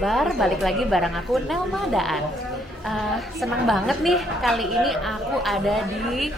balik lagi bareng aku Nelma Daan. Uh, senang banget nih kali ini aku ada di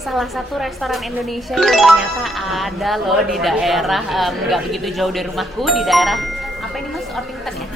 salah satu restoran Indonesia yang ternyata ada loh di daerah nggak um, begitu jauh dari rumahku di daerah apa ini mas Orpington ya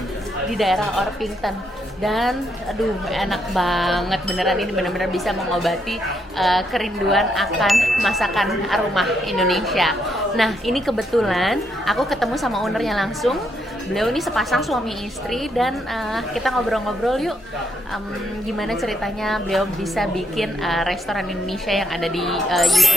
di daerah Orpington dan aduh enak banget beneran ini bener-bener bisa mengobati uh, kerinduan akan masakan aroma Indonesia. Nah ini kebetulan aku ketemu sama ownernya langsung. Beliau ini sepasang suami istri dan uh, kita ngobrol-ngobrol yuk um, gimana ceritanya beliau bisa bikin uh, restoran Indonesia yang ada di uh, UK.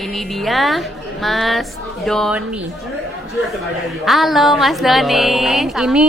Ini dia Mas Doni. Halo Mas Doni. Ini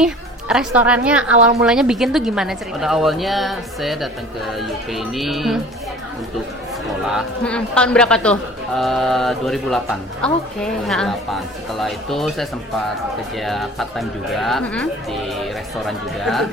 restorannya awal mulanya bikin tuh gimana cerita? Pada awalnya saya datang ke UK ini hmm. Untuk sekolah. Hmm, tahun berapa tuh? Uh, 2008. Oke. Okay, 2008. Nah. Setelah itu saya sempat kerja part time juga hmm. di restoran juga.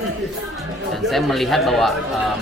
Dan saya melihat bahwa um,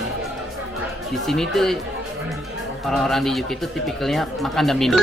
di sini tuh orang-orang di UK itu tipikalnya makan dan minum.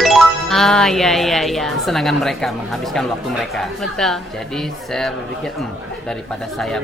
Ah iya iya iya. Kesenangan mereka menghabiskan waktu mereka. Betul. Jadi saya berpikir hmm, daripada saya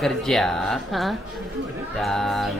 kerja huh? dan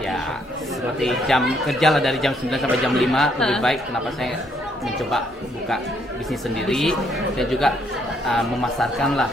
ya seperti jam kerja lah dari jam 9 sampai jam 5 huh? lebih baik kenapa saya mencoba buka bisnis sendiri dan juga uh, memasarkan lah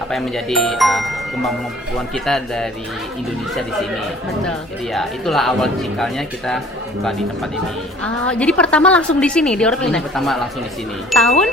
apa yang menjadi uh, kemampuan kita dari Indonesia di sini. Betul. Jadi ya itulah awal cikalnya kita buka di tempat ini. Oh, jadi pertama langsung di sini di Orpina? Ini pertama langsung di sini. Tahun?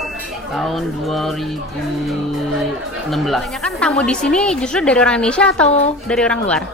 Tahun 2016. Banyak kan tamu di sini justru dari orang Indonesia atau dari orang luar?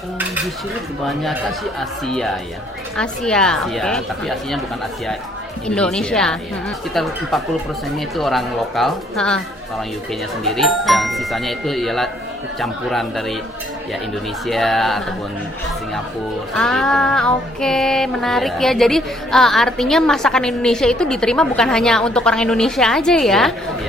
Um, di sini kebanyakan sih Asia ya. Asia, Asia okay. tapi Asia bukan Asia Indonesia. Indonesia. Ya. Sekitar 40 persennya itu orang lokal, ha. orang UK-nya sendiri, dan sisanya itu ialah campuran dari ya Indonesia ha. ataupun Singapura. Ah, oke, okay. menarik ya. ya. Jadi uh, artinya masakan Indonesia itu diterima bukan hanya untuk orang Indonesia aja ya, ya, ya.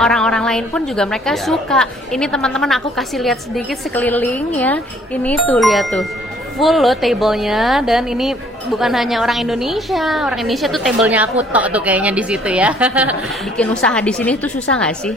orang-orang lain pun juga mereka ya. suka. Ini teman-teman aku kasih lihat sedikit sekeliling ya. Ini tuh lihat tuh full loh tablenya. Dan ini bukan hanya orang Indonesia. Orang Indonesia tuh tablenya aku tok tuh kayaknya di situ ya. Bikin usaha di sini tuh susah nggak sih?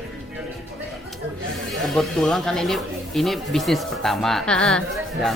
Kebetulan kan ini ini bisnis pertama. Uh -uh. dan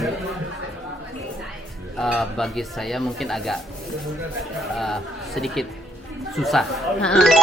uh, bagi saya mungkin agak uh, sedikit susah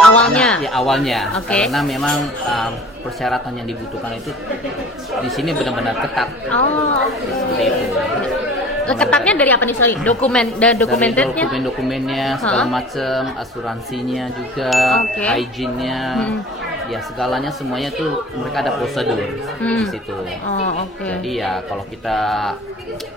awalnya karena, ya awalnya okay. karena memang um, persyaratan yang dibutuhkan itu di sini benar-benar ketat oh okay. seperti itu ketatnya dari apa nih sorry dokumen dan dokumennya segala huh? macam asuransinya juga okay. hygiene-nya hmm. ya segalanya semuanya tuh mereka ada prosedur hmm. di situ oh, okay. jadi ya kalau kita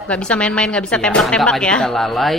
nggak bisa main-main nggak bisa ya, tembak-tembak ya kita lalai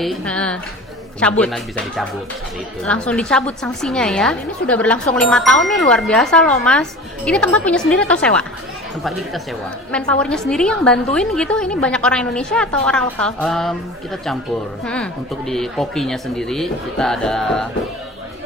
cabut bisa dicabut itu. langsung dicabut sanksinya ya ini sudah berlangsung lima tahun nih luar biasa loh mas ini tempat punya sendiri atau sewa tempat ini kita sewa manpowernya sendiri yang bantuin gitu ini banyak orang Indonesia atau orang lokal um, kita campur hmm. untuk di kopinya sendiri kita ada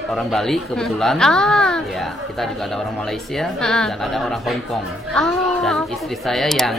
orang Bali kebetulan hmm. ah. ya kita juga ada orang Malaysia hmm. dan ada orang Hong Kong oh. dan istri saya yang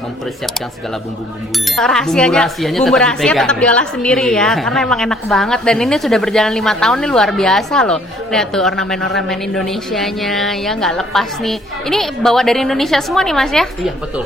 mempersiapkan segala bumbu-bumbunya. Rahasianya, bumbu rahasianya bumbu tetap rahasia tetap diolah sendiri ya, iya. karena emang enak banget dan ini sudah berjalan lima tahun nih luar biasa loh. Lihat tuh ornamen-ornamen Indonesianya ya nggak lepas nih. Ini bawa dari Indonesia semua nih mas ya? Iya betul.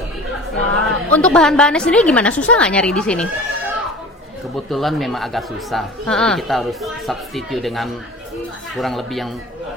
Wow. Untuk bahan-bahannya sendiri gimana? Susah nggak nyari di sini? Kebetulan memang agak susah. Uh -uh. Jadi kita harus substitute dengan kurang lebih yang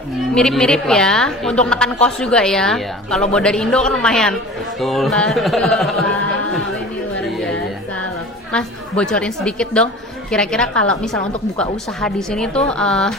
mirip-mirip mirip ya gitu. untuk nekan kos juga ya iya. kalau bawa dari Indo kan lumayan betul wow, ini luar iya, iya. biasa iya. loh Mas bocorin sedikit dong kira-kira kalau misal untuk buka usaha di sini tuh uh,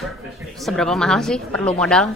seberapa mahal sih perlu modal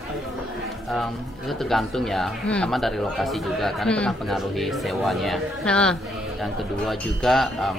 um, itu tergantung ya hmm. sama dari lokasi juga karena hmm. itu kan pengaruhi sewanya nah. Dan kedua juga um,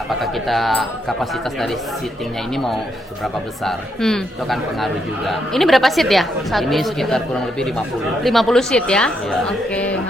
apakah kita kapasitas dari seatingnya ini mau seberapa besar hmm. itu akan pengaruh juga ini berapa seat ya Satu ini sekitar kurang lebih 50 50 seat ya, ya. oke okay.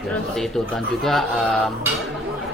ya, seperti itu dan juga um,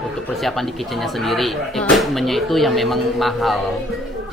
untuk persiapan di kitchennya sendiri hmm. equipmentnya itu yang memang mahal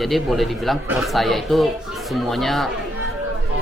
jadi boleh dibilang kos saya itu semuanya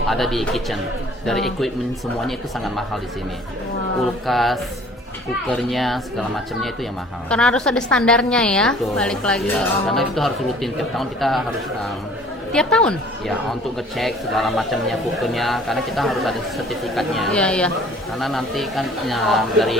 ada di kitchen dari hmm. equipment semuanya itu sangat mahal di sini wow. kulkas cookernya segala macamnya itu yang mahal karena harus ada standarnya ya Betul. balik lagi ya, oh. karena itu harus rutin tiap tahun kita harus um, Tiap tahun? Ya, untuk ngecek segala macamnya fotonya karena kita harus ada sertifikatnya. Iya, iya. Karena nanti kan ya, dari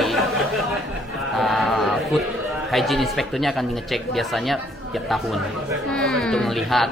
uh, food hygiene inspekturnya akan ngecek biasanya tiap tahun Hmm. untuk melihat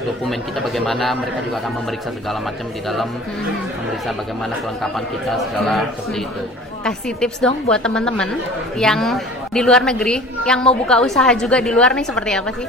dokumen kita bagaimana mereka juga akan memeriksa segala macam di dalam Hmm. memeriksa bagaimana kelengkapan kita segala seperti itu Kasih tips dong buat teman-teman yang di luar negeri yang mau buka usaha juga di luar nih seperti apa sih?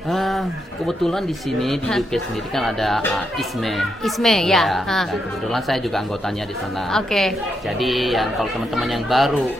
Ah, kebetulan di sini di UK sendiri kan ada ah, ISME Isme ya. Hah. dan kebetulan saya juga anggotanya di sana Oke. jadi yang kalau teman-teman yang baru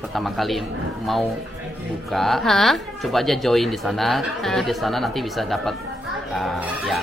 pertama kali mau buka. Hah? coba aja join di sana. Jadi di sana nanti bisa dapat uh, ya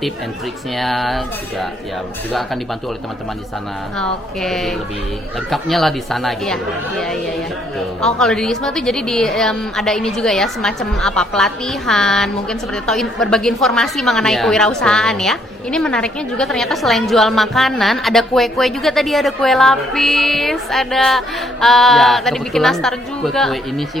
tip and tricksnya juga ya juga akan dibantu oleh teman-teman di sana Oke. jadi lebih lengkapnya lah di sana gitu Iya, iya, iya. Gitu. Oh, kalau di Wisma tuh jadi di em, ada ini juga ya, semacam apa pelatihan, mungkin seperti itu in- berbagi informasi mengenai Iya, kewirausahaan betul. ya. Ini menariknya juga ternyata selain jual makanan, ada kue-kue juga tadi ada kue lapis, ada eh, ya tadi bikin nastar juga. kue-kue ini sih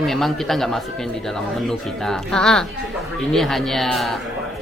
memang kita nggak masukin di dalam menu kita Ah, ah. ini hanya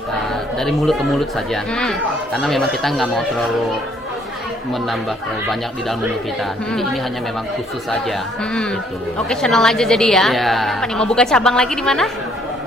uh, dari mulut ke mulut saja Hmm. karena memang kita nggak mau terlalu menambah terlalu banyak di dalam menu kita jadi ini hanya memang khusus saja Hmm. gitu Occasional aja jadi ya. Iya. Apa nih mau buka cabang lagi di mana?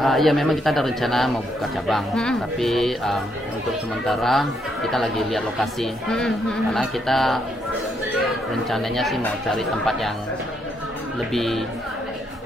Uh, ya memang kita ada rencana mau buka cabang Hmm. tapi um, untuk sementara kita lagi lihat lokasi Hmm, hmm, hmm. karena kita rencananya sih mau cari tempat yang lebih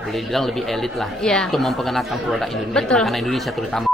boleh dibilang lebih elit lah Iya. untuk memperkenalkan produk Indonesia Betul. makanan Indonesia terutama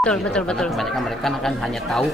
Betul, gitu. betul, Karena betul. kebanyakan mereka kan hanya tahu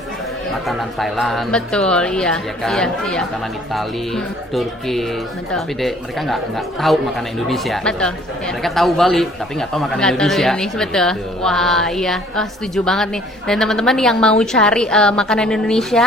makanan Thailand Betul, iya. ya kan Iya, iya. makanan Itali, Turki, Betul. tapi de- mereka nggak nggak tahu makanan Indonesia. gitu. Betul, iya. Mereka tahu Bali, tapi nggak tahu makanan Nggak tahu Indonesia. Indonesia betul. Gitu. Wah iya, oh, setuju banget nih. Dan teman-teman yang mau cari eh, makanan Indonesia,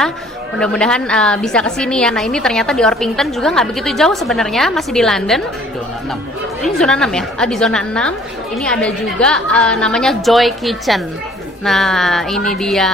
mudah-mudahan eh, bisa ke sini ya. Nah ini ternyata di Orpington juga nggak begitu jauh sebenarnya, masih di London. Zona 6. Ini zona 6 ya? Ah, di zona 6 ini ada juga eh, namanya Joy Kitchen. Nah, ini dia.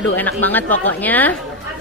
Aduh, enak banget pokoknya.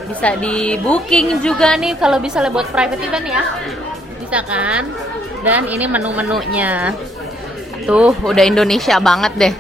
Bisa di booking juga nih kalau bisa buat private event ya. Bisa kan? Dan ini menu-menunya. Tuh, udah Indonesia banget deh.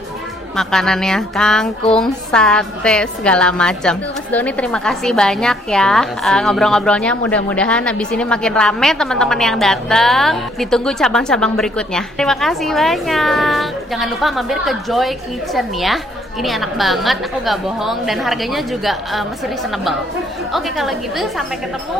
Makanannya kangkung, sate, segala macam. Mas Doni terima kasih banyak ya kasih. Eh, ngobrol-ngobrolnya. Mudah-mudahan habis ini makin rame teman-teman yang datang. Ditunggu cabang-cabang berikutnya. Terima kasih banyak. Jangan lupa mampir ke Joy Kitchen ya. Ini enak banget, aku nggak bohong dan harganya juga eh, masih reasonable. Oke kalau gitu sampai ketemu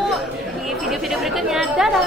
di video-video berikutnya. Dadah.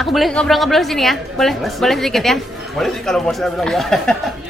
Aku boleh ngobrol-ngobrol sini ya? Boleh? Boleh sedikit ya? Boleh sih kalau bos saya bilang ya.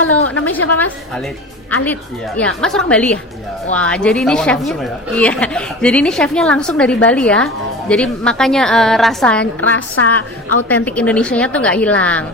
Halo, namanya siapa Mas? Alit. Alit. Iya. Ya, Mas orang Bali ya? Iya. Wah, jadi ini chefnya. ya? Iya. jadi ini chefnya langsung dari Bali ya. Jadi makanya eh, rasa rasa autentik Indonesianya tuh nggak hilang.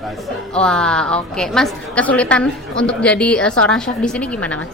Wah, oke. Mas, kesulitan untuk jadi eh, seorang chef di sini gimana, Mas?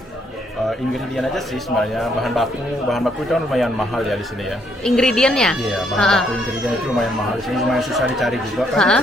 Eh, ingredient aja sih sebenarnya bahan baku bahan baku itu kan lumayan mahal ya di sini ya. Ingredientnya? Iya bahan Ha-ha. baku ingredient itu lumayan mahal di sini lumayan susah dicari juga kan.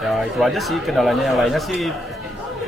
Ya itu aja sih kendalanya yang lainnya sih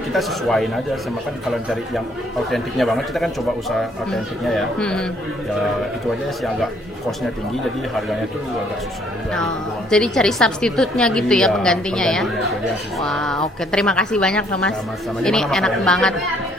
kita sesuaiin aja sama kan kalau cari yang autentiknya banget kita kan coba usaha autentiknya ya. Hmm. Ya itu aja sih agak costnya tinggi jadi harganya tuh agak susah juga. gitu Oh, doang. jadi cari substitutnya gitu ya Iya, penggantinya ya. penggantinya, yang susah. Wah, oke. Terima kasih banyak loh, Mas. Sama-sama. Ini Gimana enak makanannya? banget.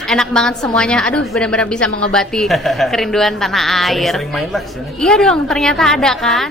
Enak banget semuanya. Aduh, benar-benar bisa mengobati kerinduan tanah air. Main lah ke sini. Iya dong, ternyata ada kan.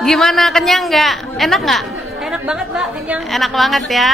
Gimana kenyang nggak? Enak nggak? Enak banget mbak, kenyang. Enak banget ya.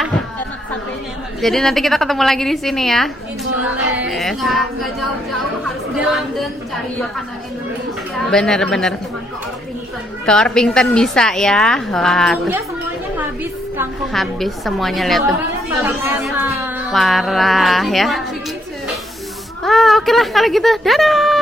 Jadi nanti kita ketemu lagi di sini ya. boleh Yes. nggak nggak jauh-jauh harus ke London cari makanan Indonesia Bener-bener. ke Orpington bisa ya. Wah, tuh, semuanya habis kangkung. habis semuanya lihat tuh. Parah ya. Ah, oke lah kalau gitu. Dadah.